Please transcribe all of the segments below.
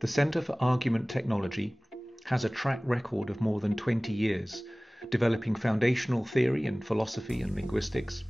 The Centre for Argument Technology has a track record of more than 20 years, developing foundational theory in philosophy and linguistics,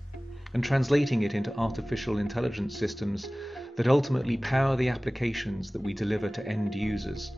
and translating it into artificial intelligence systems that ultimately power the applications that we deliver to end users,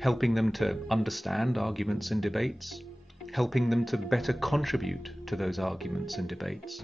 helping them to understand arguments and debates, helping them to better contribute to those arguments and debates,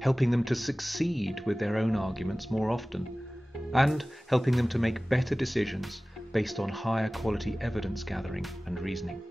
helping them to succeed with their own arguments more often, and helping them to make better decisions based on higher quality evidence gathering and reasoning.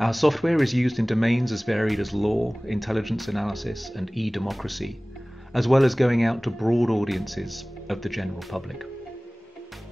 Our software is used in domains as varied as law, intelligence analysis, and e-democracy, as well as going out to broad audiences of the general public.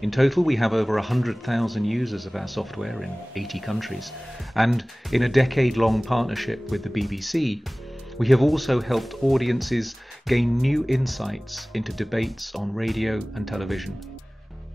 In total, we have over 100,000 users of our software in 80 countries, and in a decade-long partnership with the BBC, we have also helped audiences gain new insights into debates on radio and television,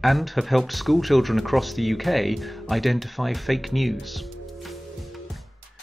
and have helped schoolchildren across the UK identify fake news.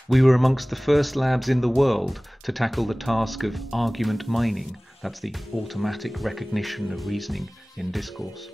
We were amongst the first labs in the world to tackle the task of argument mining, that's the automatic recognition of reasoning in discourse.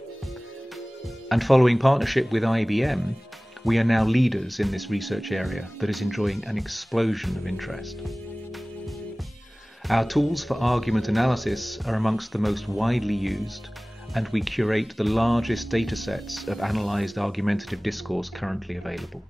And following partnership with IBM, we are now leaders in this research area that is enjoying an explosion of interest. Our tools for argument analysis are amongst the most widely used, and we curate the largest datasets of analysed argumentative discourse currently available.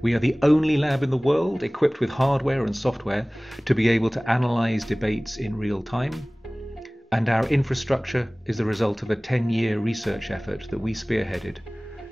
We are the only lab in the world equipped with hardware and software to be able to analyse debates in real time. And our infrastructure is the result of a 10 year research effort that we spearheaded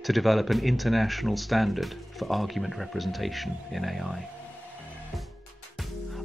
to develop an international standard for argument representation in AI.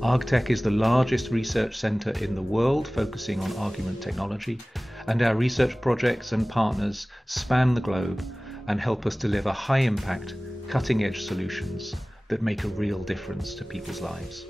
ArgTech is the largest research centre in the world focusing on argument technology, and our research projects and partners span the globe and help us deliver high impact cutting edge solutions that make a real difference to people's lives.